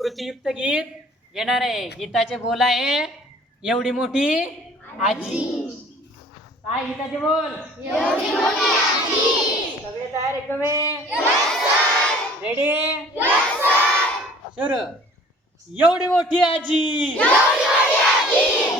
कृतीयुक्त गीत घेणार आहे. गीताचे बोल आहे. एवढी मोठी आजी. काय गीताचे बोल? सगळे तयार आहे कवे? रेडी सुरू. एवढी मोठी आजी.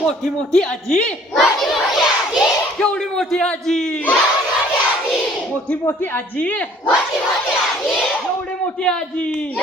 मोठी मोठी आजी? केवढी मोठी आजी. मोठी मोठी आजी. एवढी मोठी आजी.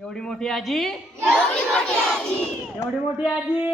एवढी मोठी आजी? एवढी मोठी आजी.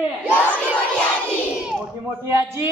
मोठी मोठी आजी.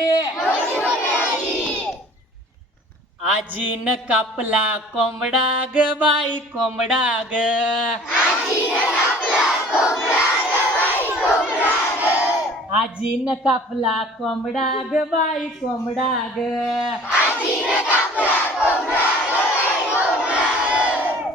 आजीन कापला कोंबडा ग बाई कोंबडा ग. आजीन कापला कोंबडा ग बाई कोंबडा ग.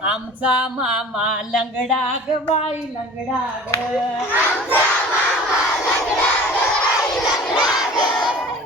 आमचा मामा लंगडा ग बाई लंगडा ग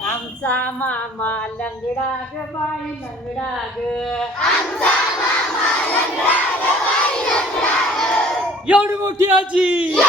आमचा मामा लंगडा ग बाई लंगडा ग एवढी मोठी आजी.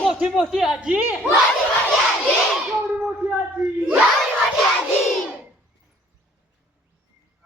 मोठी मोठी आजी. एवढी मोठी आजी.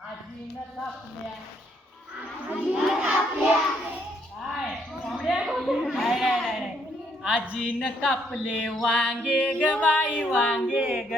आजीनं कापल्या काय? कोंबड्या? कापले वांगे ग बाई वांगे ग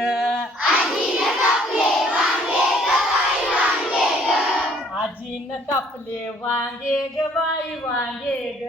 आजीन कापले वांगे ग बाई वांगे ग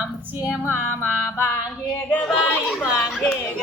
आमचे मामा बांगे ग बाई बांगे ग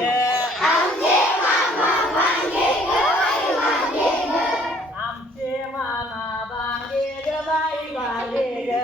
आमचे मामा बांगे ग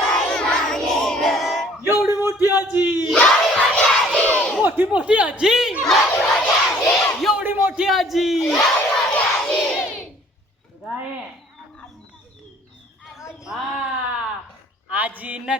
बाई बांगे ग एवढी मोठी आजी मोठी मोठी आजी एवढी मोठी आजी काय हा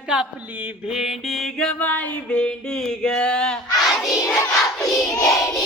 कापली भेंडी ग बाई भेंडी ग आजीनं कापली भेंडी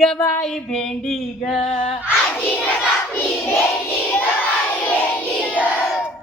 ग बाई भेंडी ग.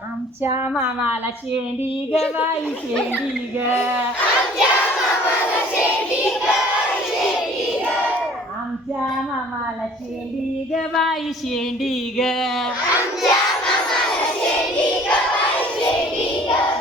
आमच्या मामाला शेंडी ग बाई शेंडी ग. आमच्या मामाला शेंडी ग बाई शेंडी ग.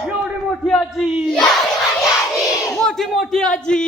एवढी मोठी आजी. मोठी मोठी आजी.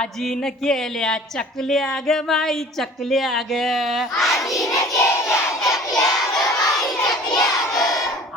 आजीन केल्या चकल्या ग बाई चकल्या ग.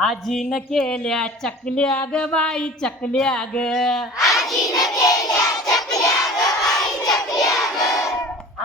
आजीन केल्या चकल्या ग बाई चकल्या ग.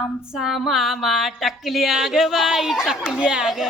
आमचा मामा टकल्या ग बाई टकल्या ग.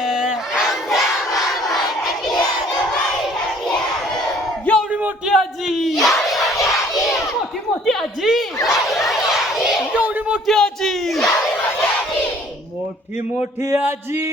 एवढी मोठी आजी मोठी मोठी आजी एवढी मोठी आजी. मोठी मोठी आजी.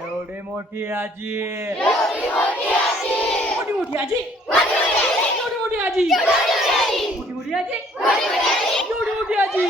एवढी मोठी आजी. मोठी मोठी आजी. एवढी मोठी आजी. मोठी मोठी आजी. एवढी मोठी आजी.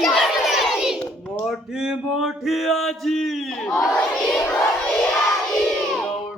मोठी मोठी आजी.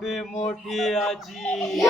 एवढी मोठी आजी.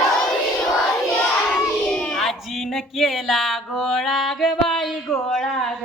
आजीन केला गोळा ग बाई गोळा ग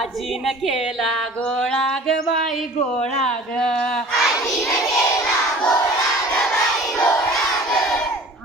आजीन केला गोळा ग बाई गोळा ग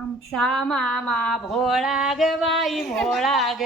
आमचा मामा भोळा ग बाई भोळा ग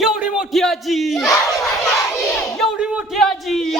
एवढी मोठी आजी. एवढी मोठी आजी.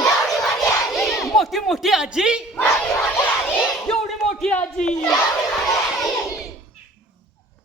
मोठी मोठी आजी. एवढी मोठी आजी.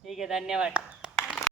ठीक आहे धन्यवाद.